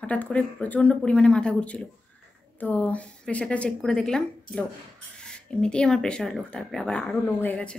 হঠাৎ করে প্রচণ্ড পরিমাণে মাথা ঘুরছিল। তো প্রেশারটা চেক করে দেখলাম লো এমনিতেই আমার প্রেশার লো তারপরে আবার আরও লো হয়ে গেছে।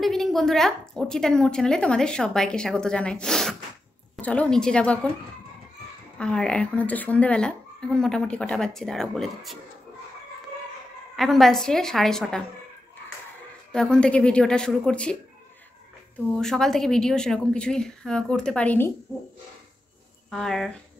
গুড ইভিনিং বন্ধুরা। অর্চিত অ্যান্ড মোর চ্যানেলে তোমাদের সবাইকে স্বাগত জানাই। চলো, নিচে যাব এখন। আর এখন হচ্ছে সন্ধেবেলা। এখন মোটামুটি কটা বাজছে? দাঁড়াও, বলে দিচ্ছি। এখন বাজছে সাড়ে ছটা। তো এখন থেকে ভিডিওটা শুরু করছি। তো সকাল থেকে ভিডিও সেরকম কিছুই করতে পারিনি। আর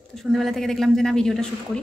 তো সন্ধেবেলা থেকে দেখলাম যে না, ভিডিওটা শ্যুট করি।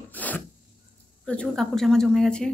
প্রচুর কাপড় জামা জমে গেছে।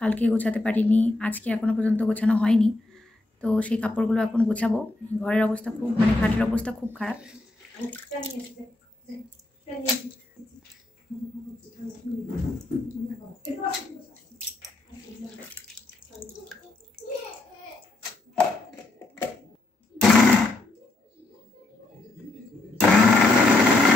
কালকে গোছাতে পারিনি। আজকে এখনও পর্যন্ত গোছানো হয়নি। তো সেই কাপড়গুলো এখন গোছাবো। ঘরের অবস্থা খুব মানে খাটের অবস্থা খুব খারাপ।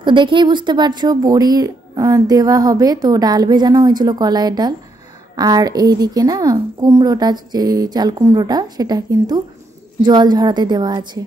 তো দেখেই বুঝতে পারছ বড়ি আহ, দেওয়া হবে। তো ডাল ভেজানো হয়েছিল কলাইয়ের ডাল। আর এইদিকে না, কুমড়োটা, যে চাল কুমড়োটা, সেটা কিন্তু জল ঝরাতে দেওয়া আছে।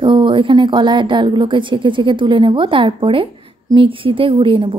তো এখানে কলাইয়ের ডালগুলোকে ছেঁকে ছেঁকে তুলে নেব, তারপরে মিক্সিতে ঘুরিয়ে নেব।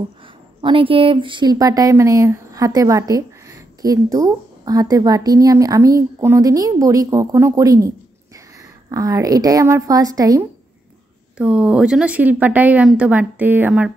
অনেকে শিল্পাটায় মানে হাতে বাটে, কিন্তু হাতে বাটিনি আমি। আমি কোনো দিনই বড়ি কখনো করিনি। আর এটাই আমার ফার্স্ট টাইম তো ওই জন্য শিলপাটাই আমি তো বাটতে আমার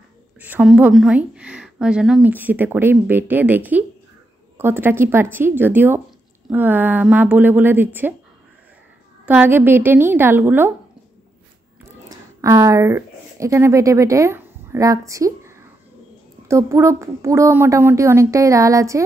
সম্ভব নয়। ওই জন্য মিক্সিতে করেই বেটে দেখি কতটা কি পারছি। যদিও মা বলে বলে দিচ্ছে। তো আগে বেটে নিই ডালগুলো। আর এখানে বেটে বেটে রাখছি। তো পুরো পুরো মোটামুটি অনেকটাই ডাল আছে।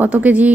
কত কেজি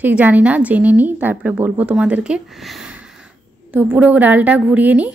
ঠিক জানি না, জেনে নিই, তারপরে বলব তোমাদেরকে। তো পুরো ডালটা ঘুরিয়ে নিই।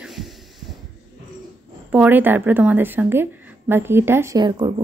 পরে তারপরে তোমাদের সঙ্গে বাকিটা শেয়ার করব।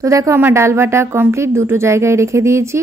তো দেখো আমার ডাল বাটা কমপ্লিট দুটো জায়গায় রেখে দিয়েছি।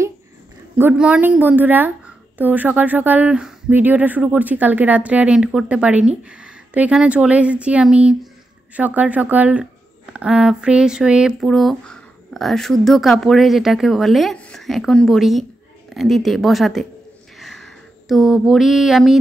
গুড মর্নিং বন্ধুরা। তো সকাল সকাল ভিডিওটা শুরু করছি, কালকে রাত্রে আর এন্ড করতে পারিনি। তো এখানে চলে এসেছি আমি সকাল সকাল ফ্রেশ হয়ে পুরো শুদ্ধ কাপড়ে যেটাকে বলে, এখন বড়ি দিতে, বসাতে। তো বড়ি আমি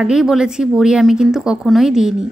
আগেই বলেছি, বড়ি আমি কিন্তু কখনোই দিইনি।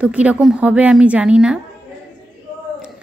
তো কীরকম হবে আমি জানি না।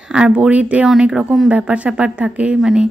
আর বড়িতে অনেক রকম ব্যাপার স্যাপার থাকে মানে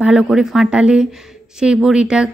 ভালো করে ফাটালে সেই বড়িটা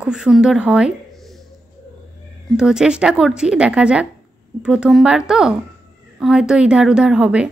খুব সুন্দর হয়। তো চেষ্টা করছি, দেখা যাক। প্রথমবার তো হয়তো ইধার উধার হবে।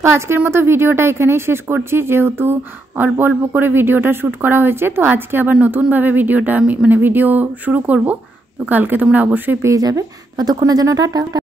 তো আজকের মতো ভিডিওটা এখানেই শেষ করছি। যেহেতু অল্প অল্প করে ভিডিওটা শ্যুট করা হয়েছে, তো আজকে আবার নতুনভাবে ভিডিওটা আমি মানে ভিডিও শুরু করব। তো কালকে তোমরা অবশ্যই পেয়ে যাবে। ততক্ষণের জন্য টাটা।